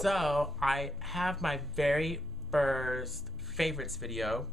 So I have my very first favorites video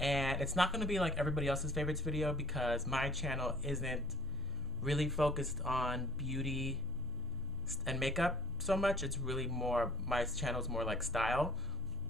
and it's not going to be like everybody else's favorites video because my channel isn't really focused on beauty and makeup so much. It's really more, my channel's more like style.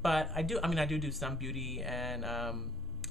But I do, I mean, I do do some beauty and um,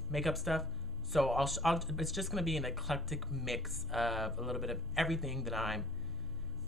makeup stuff. So I'll, I'll, it's just going to be an eclectic mix of a little bit of everything that I'm,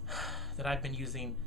that I've been using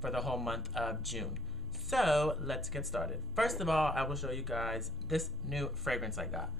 for the whole month of June. So let's get started. First of all, I will show you guys this new fragrance I got.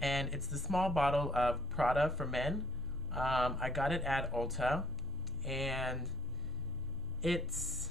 And it's the small bottle of Prada for men. Um, I got it at Ulta. And it's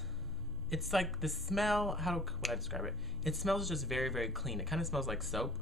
it's like the smell, how would I describe it? It smells just very, very clean. It kind of smells like soap.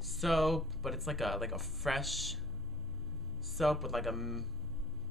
Soap, but it's like a like a fresh soap with like a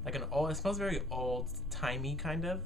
like an old it smells very old timey kind of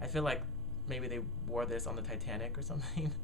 I feel like maybe they wore this on the Titanic or something.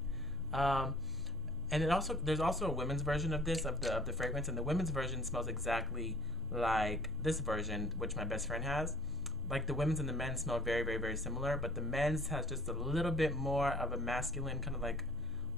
Um, and it also there's also a women's version of this of the of the fragrance, and the women's version smells exactly like this version, which my best friend has. Like the women's and the men's smell very very very similar, but the men's has just a little bit more of a masculine kind of like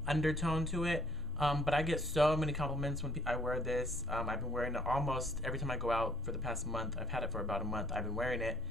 undertone to it. Um, but I get so many compliments when I wear this. Um, I've been wearing it almost every time I go out for the past month. I've had it for about a month. I've been wearing it,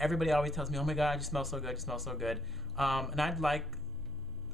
everybody always tells me, "Oh my God, you smell so good! You smell so good!" Um, and I'd like,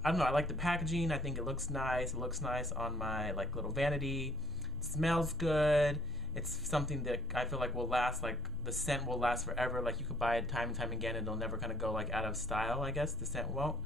I don't know, I like the packaging. I think it looks nice. It looks nice on my like little vanity. It smells good. It's something that I feel like will last. Like the scent will last forever. Like you could buy it time and time again, and it'll never kind of go like out of style. I guess the scent won't.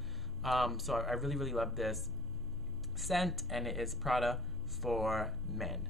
Um, so I, I really really love this scent, and it is Prada for men.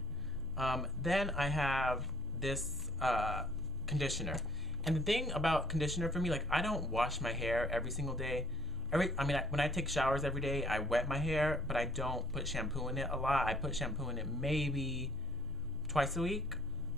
Um, then I have this uh, conditioner. And the thing about conditioner for me, like I don't wash my hair every single day. Every, I mean, I, when I take showers every day, I wet my hair, but I don't put shampoo in it a lot. I put shampoo in it maybe twice a week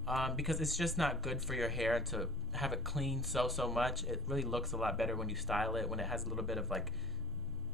um, because it's just not good for your hair to have it clean so so much. It really looks a lot better when you style it when it has a little bit of like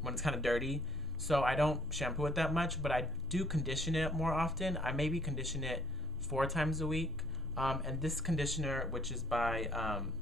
when it's kind of dirty. So I don't shampoo it that much, but I do condition it more often. I maybe condition it four times a week. Um, and this conditioner, which is by, um,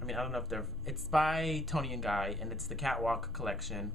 I mean, I don't know if they're, it's by Toni and Guy, and it's the Catwalk collection.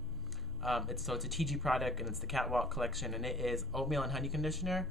Um, it's so it's a TG product, and it's the Catwalk collection, and it is oatmeal and honey conditioner.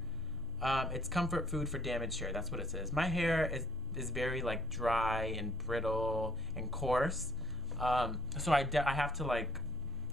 Um, it's comfort food for damaged hair. That's what it says. My hair is is very like dry and brittle and coarse, um, so I I have to like,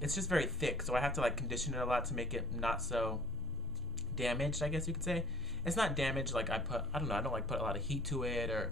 it's just very thick. So I have to like condition it a lot to make it not so damaged. I guess you could say it's not damaged like I put I don't know I don't like put a lot of heat to it or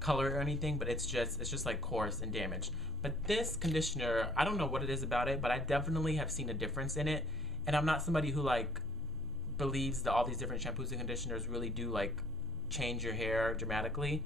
color or anything but it's just it's just like coarse and damaged. But this conditioner I don't know what it is about it but I definitely have seen a difference in it. And I'm not somebody who like believes that all these different shampoos and conditioners really do like change your hair dramatically.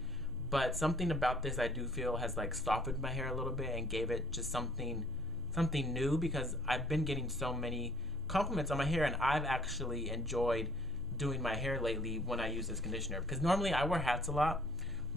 But something about this I do feel has like softened my hair a little bit and gave it just something something new because I've been getting so many compliments on my hair and I've actually enjoyed doing my hair lately when I use this conditioner because normally I wear hats a lot,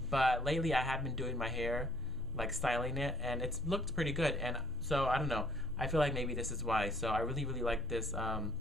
but lately I have been doing my hair, like styling it, and it's looked pretty good. And so I don't know. I feel like maybe this is why. So I really really like this um,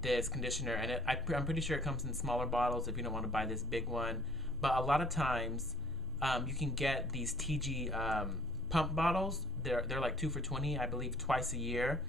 this conditioner, and it, I, I'm pretty sure it comes in smaller bottles if you don't want to buy this big one. But a lot of times, um, you can get these TG um, pump bottles. They're they're like two for twenty, I believe, twice a year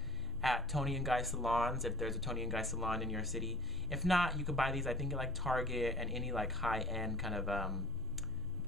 at Toni and Guy salons if there's a Toni and Guy salon in your city. If not, you could buy these I think at like Target and any like high end kind of um,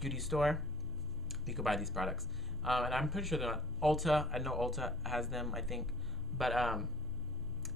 beauty store. You could buy these products, um, and I'm pretty sure they're not Ulta. I know Ulta has them. I think, but um,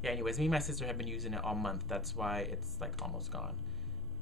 yeah. Anyways, me and my sister have been using it all month. That's why it's like almost gone.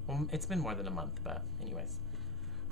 Well, it's been more than a month, but anyways.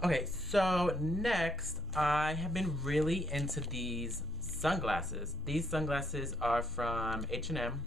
Okay, so next, I have been really into these sunglasses. These sunglasses are from H&M,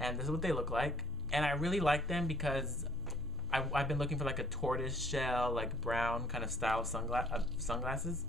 and this is what they look like. And I really like them because I, have been looking for like a tortoise shell, like brown kind of style sungla- uh, sunglasses.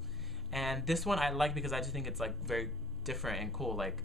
And this one I like because I just think it's like very different and cool. Like,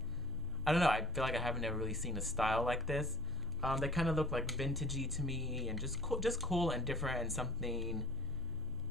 I don't know, I feel like I haven't ever really seen a style like this. Um, they kind of look like vintagey to me and just cool, just cool and different and something,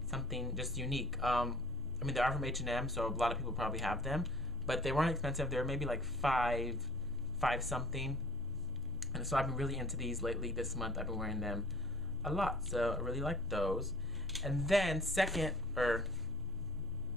something just unique. Um, I mean, they are from H&M, so a lot of people probably have them but they weren't expensive. They were maybe like five, five something. And so I've been really into these lately. This month I've been wearing them a lot. So I really like those. And then second, or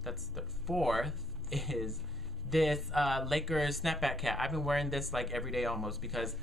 that's the fourth, is this uh, Lakers snapback hat. I've been wearing this like every day almost because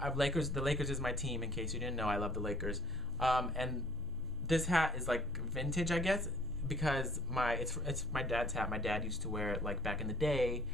I've Lakers. The Lakers is my team. In case you didn't know, I love the Lakers. Um, and this hat is like vintage, I guess, because my it's it's my dad's hat. My dad used to wear it like back in the day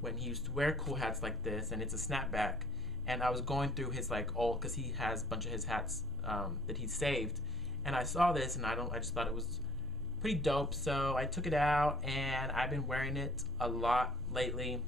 when he used to wear cool hats like this, and it's a snapback. And I was going through his like old because he has a bunch of his hats um, that he saved, and I saw this, and I don't. I just thought it was pretty dope. So I took it out and I've been wearing it a lot lately.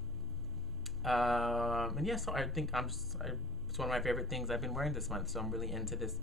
Um, and yeah, so I think I'm just, I, it's one of my favorite things I've been wearing this month. So I'm really into this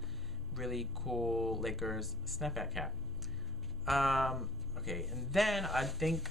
really cool Lakers snapback hat. Um, okay, and then I think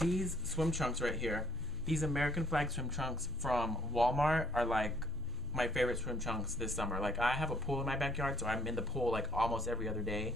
these swim trunks right here, these American flag swim trunks from Walmart are like my favorite swim trunks this summer. Like I have a pool in my backyard, so I'm in the pool like almost every other day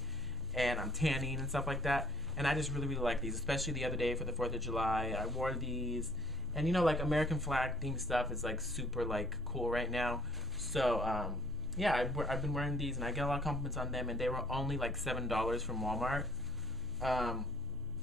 and I'm tanning and stuff like that. And I just really, really like these, especially the other day for the 4th of July. I wore these. And you know, like American flag themed stuff is like super like cool right now. So, um, yeah, I've, I've been wearing these and I get a lot of compliments on them. And they were only like $7 from Walmart. Um,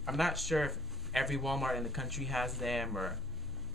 I'm not sure if every Walmart in the country has them or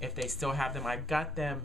if they still have them. I got them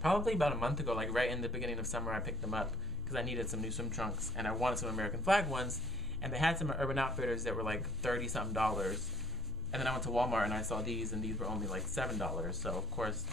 probably about a month ago, like right in the beginning of summer. I picked them up because I needed some new swim trunks and I wanted some American flag ones. And they had some Urban Outfitters that were like thirty something dollars. And then I went to Walmart and I saw these, and these were only like seven dollars. So of course,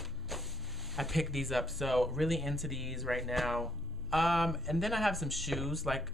I picked these up. So really into these right now. Um, and then I have some shoes. Like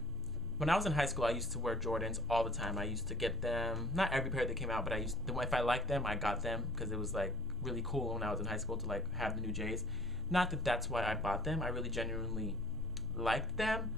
when I was in high school, I used to wear Jordans all the time. I used to get them. Not every pair that came out, but I used to, if I liked them, I got them because it was like really cool when I was in high school to like have the new J's. Not that that's why I bought them. I really genuinely liked them,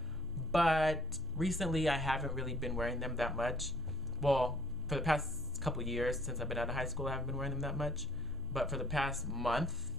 but recently I haven't really been wearing them that much. Well, for the past couple years since I've been out of high school, I haven't been wearing them that much. But for the past month,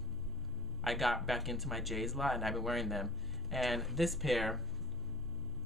I got back into my J's lot, and I've been wearing them. And this pair,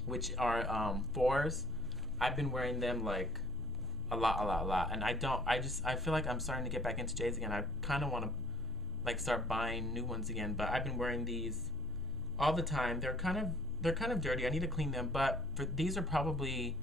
which are um, fours, I've been wearing them like a lot, a lot, a lot. And I don't. I just. I feel like I'm starting to get back into J's again. I kind of want to like start buying new ones again. But I've been wearing these all the time. They're kind of they're kind of dirty. I need to clean them, but for these are probably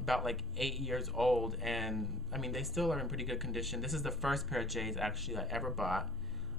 about like eight years old, and I mean they still are in pretty good condition. This is the first pair of J's actually I ever bought.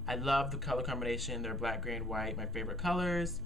I love the color combination. They're black, gray, and white, my favorite colors.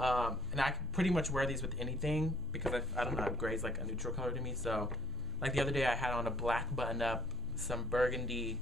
Um, and I can pretty much wear these with anything because I, I don't know, gray's like a neutral color to me. So, like the other day, I had on a black button up, some burgundy,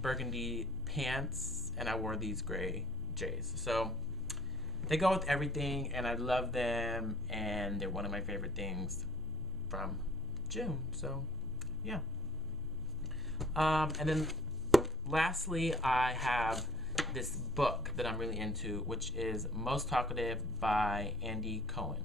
burgundy pants, and I wore these gray J's. So, they go with everything, and I love them, and they're one of my favorite things from June. So, yeah. Um, and then, lastly, I have this book that I'm really into, which is Most Talkative by Andy Cohen.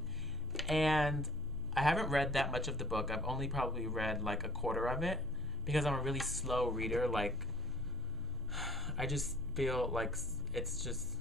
And I haven't read that much of the book. I've only probably read like a quarter of it because I'm a really slow reader. Like, I just feel like it's just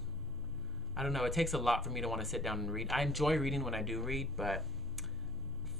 I don't know. It takes a lot for me to want to sit down and read. I enjoy reading when I do read, but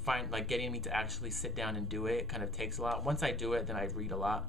find like getting me to actually sit down and do it kind of takes a lot. Once I do it, then I read a lot.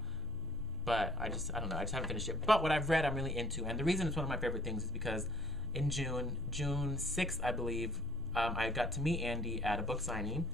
But I just I don't know. I just haven't finished it. But what I've read, I'm really into, and the reason it's one of my favorite things is because in June, June sixth, I believe, um, I got to meet Andy at a book signing,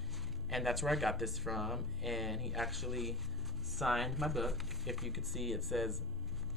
and that's where I got this from. And he actually signed my book. If you could see, it says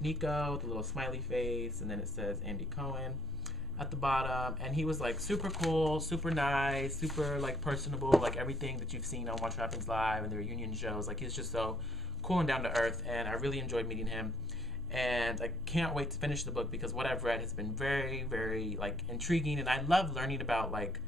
Nico with a little smiley face, and then it says Andy Cohen at the bottom, and he was like super cool, super nice, super like personable, like everything that you've seen on Watch Happens Live and their reunion shows. Like he's just so cool and down to earth, and I really enjoyed meeting him. And I can't wait to finish the book because what I've read has been very, very like intriguing, and I love learning about like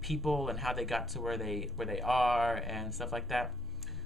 people and how they got to where they where they are and stuff like that.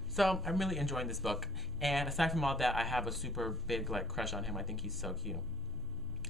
So I'm really enjoying this book. And aside from all that, I have a super big like crush on him. I think he's so cute.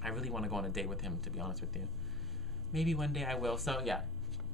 I really want to go on a date with him, to be honest with you. Maybe one day I will. So, yeah,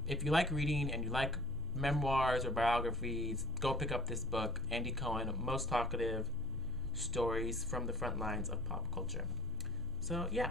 if you like reading and you like memoirs or biographies, go pick up this book, Andy Cohen, Most Talkative Stories from the Front Lines of Pop Culture. So, yeah.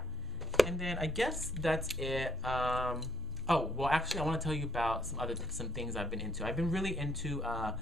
And then I guess that's it. Um, oh, well, actually, I want to tell you about some other some things I've been into. I've been really into uh,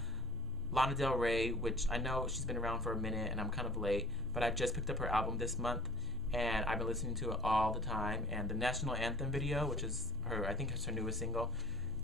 Lana Del Rey, which I know she's been around for a minute and I'm kind of late, but I just picked up her album this month and I've been listening to it all the time. And the national anthem video, which is her, I think it's her newest single,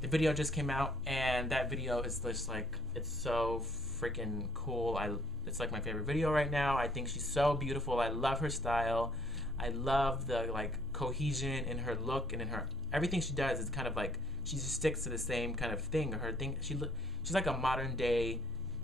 the video just came out, and that video is just like it's so freaking cool. I it's like my favorite video right now. I think she's so beautiful. I love her style. I love the like cohesion in her look and in her everything she does is kind of like she just sticks to the same kind of thing. Her thing she she's like a modern day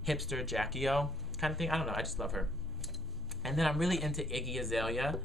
hipster Jackie O kind of thing. I don't know. I just love her. And then I'm really into Iggy Azalea,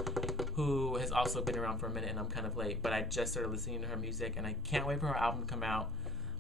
who has also been around for a minute, and I'm kind of late, but I just started listening to her music, and I can't wait for her album to come out.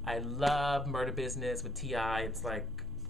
I love Murda Bizness with T.I. It's like,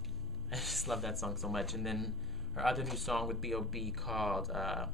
I just love that song so much. And then her other new song with B.O.B. called uh,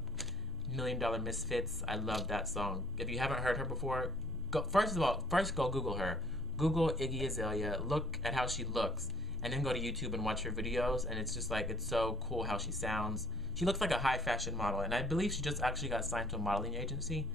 Million Dollar Misfits. I love that song. If you haven't heard her before, go first of all, first go Google her. Google Iggy Azalea. Look at how she looks, and then go to YouTube and watch her videos. And it's just like it's so cool how she sounds she looks like a high fashion model, and I believe she just actually got signed to a modeling agency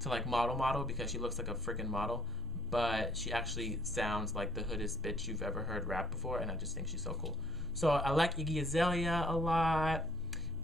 to like model model because she looks like a freaking model. But she actually sounds like the hoodest bitch you've ever heard rap before, and I just think she's so cool. So I like Iggy Azalea a lot.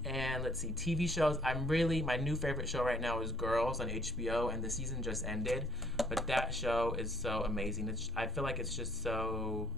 And let's see, TV shows. I'm really my new favorite show right now is Girls on HBO, and the season just ended. But that show is so amazing. It's I feel like it's just so,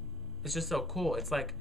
it's just so cool. It's like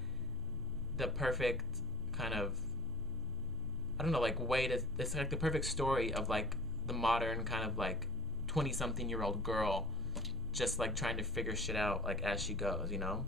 the perfect kind of I don't know, like way to it's like the perfect story of like the modern kind of like twenty something year old girl just like trying to figure shit out like as she goes, you know?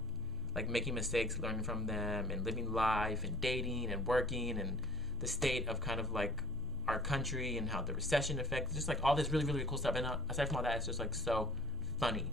Like making mistakes, learning from them and living life and dating and working and the state of kind of like our country and how the recession affects just like all this really really cool stuff. And uh, aside from all that it's just like so funny.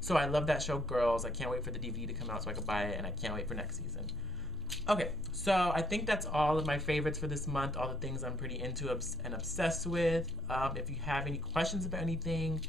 So i love that show girls. I can't wait for the dvd to come out so i can buy it and i can't wait for next season Okay, so I think that's all of my favorites for this month, all the things I'm pretty into and obsessed with. Um, if you have any questions about anything,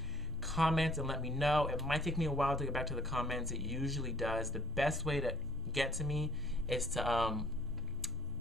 comments and let me know. It might take me a while to get back to the comments. It usually does. The best way to get to me is to um,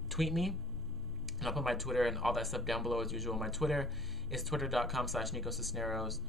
tweet me. And I'll put my Twitter and all that stuff down below as usual. My Twitter is twitter.com slash Nico Sisneros.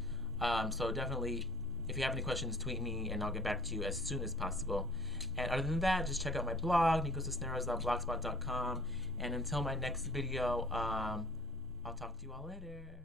Um, so definitely, if you have any questions, tweet me and I'll get back to you as soon as possible. And other than that, just check out my blog, nicosisneros.blogspot.com. And until my next video, um, I'll talk to you all later.